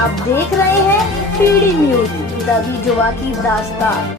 आप देख रहे हैं पीडी न्यूज़ दबी जुबा की दास्तान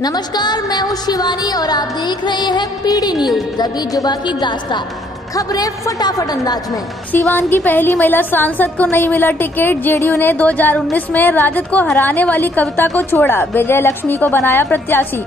नमस्कार मैं हूँ शिवानी और आप देख रहे हैं पीडी न्यूज़ दबी जुबा की दास्तान खबरें फटाफट अंदाज में। सीवान की पहली महिला सांसद को नहीं मिला टिकट जेडीयू ने 2019 में राजद को हराने वाली कविता को छोड़ा विजय लक्ष्मी को बनाया प्रत्याशी।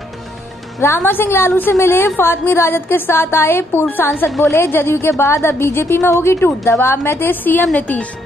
रामा सिंह लालू से मिले फातमी राजद के साथ आए पूर्व सांसद बोले जदयू के बाद अब बीजेपी में होगी टूट दबाव में थे सीएम नीतीश।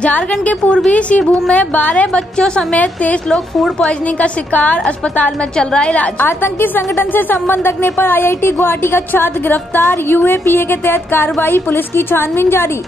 झारखंड के पूर्वी सिंहभूम में 12 बच्चों समेत तेईस लोग फ़ूड पॉइजनिंग का शिकार अस्पताल में चल रहा इलाज। आतंकी संगठन से संबंध रखने पर आईआईटी गुवाहाटी का छात्र गिरफ़्तार। यूएपीए के तहत कार्रवाई, पुलिस की छानबीन जारी।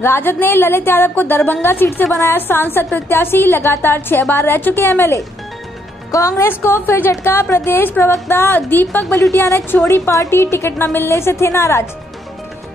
राजद ने ललित यादव को दरभंगा सीट से बनाया सांसद प्रत्याशी, लगातार छह बार रह चुके एमएलए। कांग्रेस को फिर झटका, प्रदेश प्रवक्ता दीपक बलुटिया ने छोड़ी पार्टी, टिकट न मिलने से थे नाराज़।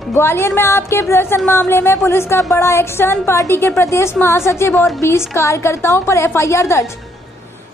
ग्वालियर में आपके प्रदर्शन मामले में पुलिस का बड़ा एक्शन। पार्टी के प्रदेश महासचिव और 20 कार्यकर्ताओं पर एफआईआर दर्ज।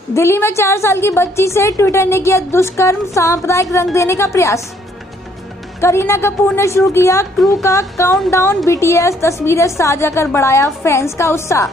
दिल्ली में चार साल की बच्ची से ट्विटर ने किया दुष्कर्म, सांप्रदायिक रंग देने का प्रयास। करीना कपूर ने शुरू किया क्रू का काउंटडाउन बीटीएस तस्वीरें साझा कर बढ़ाया फैंस का उत्साह।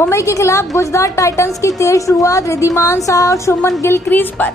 मुंबई के खिलाफ गुजरात टाइटंस की तेज शुरुआत रिधिमान शाह और शुभमन गिल क्रीज पर।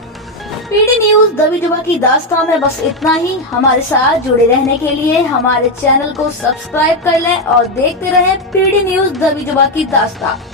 पीडी न्यूज़ दबी जुबा की दास्तान में बस इतना ही। हमारे साथ जुड़े रहने के लिए हमारे चैनल को सब्सक्राइब कर लें और देखते रहें पीडी न्यूज़ दबी जुबा की दास्तान।